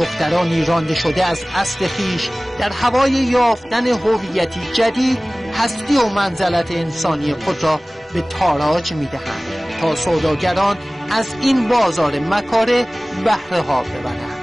دخترانی رانده شده از اصل خیش در هوای یافتن هویتی جدید هستی و منزلت انسانی خود را به تاراج می‌دهند تا سوداگران از این بازار مکاره بهره ها ببرند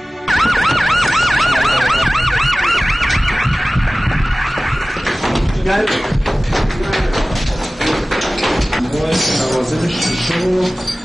شیشه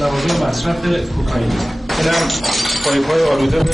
لوازم مصرف کوکائین. اینم پایپ های آلوده به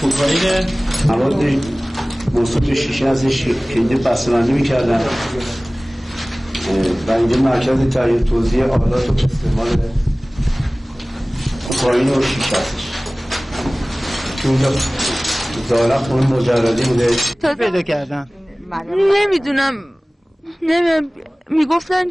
کوکائین. مواد موصول شیشه ازش که اینجا بسته‌بندی می‌کردن. و اینجا مرکز تهیه توزیع آلات و استعمال کوکائین و شیشه هستش. که اونجا ظاهرا خونه مجردی بوده. پیدا کردن. نمی‌دونم نمی‌دونم می‌گفتن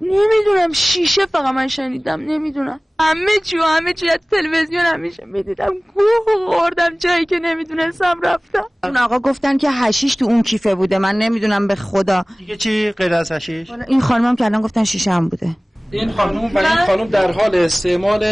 نمی‌دونم شیشه فقط من شنیدم نمی‌دونم. همه چی و همه چی از تلویزیون همیشه می‌دیدم گوه خوردم جایی که نمی‌دونستم رفتم. اون آقا گفتن که هشیش تو اون کیفه بوده. من نمی‌دونم به خدا. دیگه چی غیر از هشیش؟ این خانمم که الان گفتن شیشه هم بوده. این خانم و این خانم در حال استعمال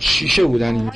شیشه بودن این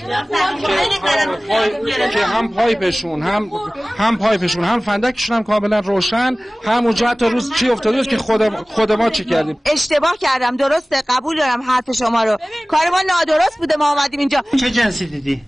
پای... که هم پایپشون هم هم پایپشون هم فندکشون هم کاملا روشن همونجا حتی روز چی افتاده بود که خود خود ما چی کردیم؟ اشتباه کردم درسته قبول دارم حرف شما رو. کار ما نادرست بوده ما آمدیم اینجا. چه جنسی دیدی؟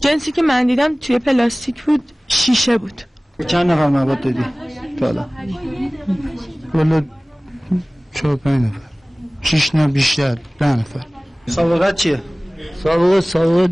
جنسی که من دیدم توی پلاستیک بود شیشه بود. چند نفر مواد دیدی؟ تا حالا والا چهار پنج نفر. شیش نه بیشتر ده نفر. سابقت چیه؟ سابقه سابقه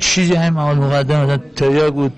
چیزی همین مواد مقدم مثلا تریاک بود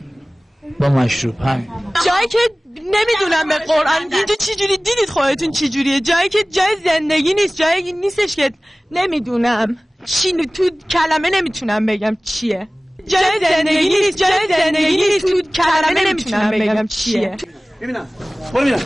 با مشروب همین. جایی که نمی‌دونم به قرآن اینجا چجوری دیدید خودتون چجوریه؟ جایی که جای زندگی نیست جایی نیستش که نمی‌دونم. چی تو کلمه نمی‌تونم بگم چیه. جای زندگی نیست جای زندگی نیست تو کلمه نمی‌تونم بگم چیه. ببینم. برو ببینم.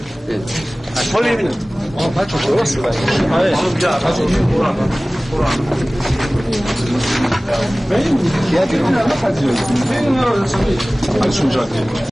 برو ببینم. آه بچه درسته آره ببین